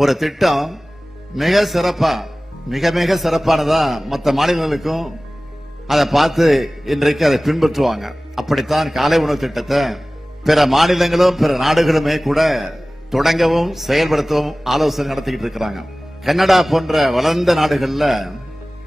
ஒரு திட்டம் மிக சிறப்பா மிக மிக சிறப்பானதா மற்ற மாநிலங்களுக்கும் அதை பார்த்து இன்றைக்கு அதை பின்பற்றுவாங்க. அப்படித்தான் காலை உணவு திட்டத்தை பிற மாநிலங்களும் பிற நாடுகளுமே கூட தொடங்கவும் செயல்படுத்தவும் ஆலோசனை நடத்திக்கிட்டு இருக்கிறாங்க. கனடா போன்ற வளர்ந்த நாடுகள்ல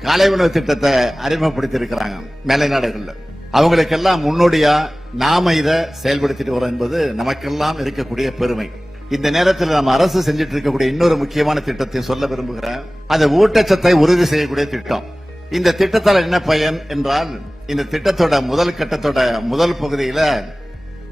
காலை உணவு திட்டத்தை அறிமுகப்படுத்தி இருக்கிறாங்க மேலை நாடுகள்ல. அவங்களுக்கெல்லாம் முன்னோடியா நாம இதை செயல்படுத்திட்டு வரோம் என்பது நமக்கெல்லாம் இருக்கக்கூடிய பெருமை. இந்த நேரத்தில் நம்ம அரசு செஞ்சிட்டு இருக்கக்கூடிய இன்னொரு முக்கியமான திட்டத்தை சொல்ல விரும்புகிறேன். அந்த ஊட்டச்சத்தை உறுதி செய்யக்கூடிய திட்டம். இந்த திட்டத்தால் என்ன பயன் என்றால் இந்த திட்டத்தோட முதல் கட்டத்தோட முதல் பகுதியில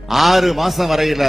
ஆறு மாசம் வரையில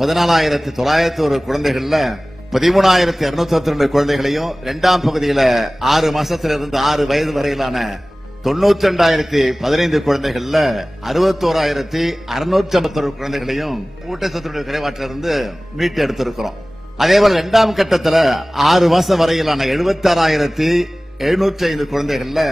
பதினாலாயிரத்தி தொள்ளாயிரத்தி ஒரு குழந்தைகள்ல பதிமூணாயிரத்தி இருநூத்தி ரெண்டு குழந்தைகளையும் இரண்டாம் பகுதியில ஆறு மாசத்திலிருந்து ஆறு வயது வரையிலான தொண்ணூத்தி ரெண்டாயிரத்தி பதினைந்து குழந்தைகள்ல அறுபத்தோராயிரத்தி அறுநூற்றி ஐம்பத்தொரு குழந்தைகளையும் ஊட்டச்சத்துடைய குறைபாட்டிலிருந்து மீட்டு எடுத்திருக்கிறோம். அதே போல இரண்டாம் கட்டத்துல ஆறு மாசம் வரையிலான எழுபத்தி ஆறாயிரத்தி எழுநூற்றி ஐந்து குழந்தைகள்ல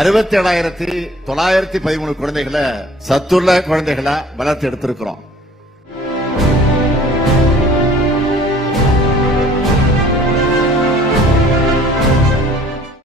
அறுபத்தி ஏழாயிரத்தி தொள்ளாயிரத்தி பதிமூணு குழந்தைகளை சத்துள்ள குழந்தைகளா வளர்த்து எடுத்திருக்கிறோம்.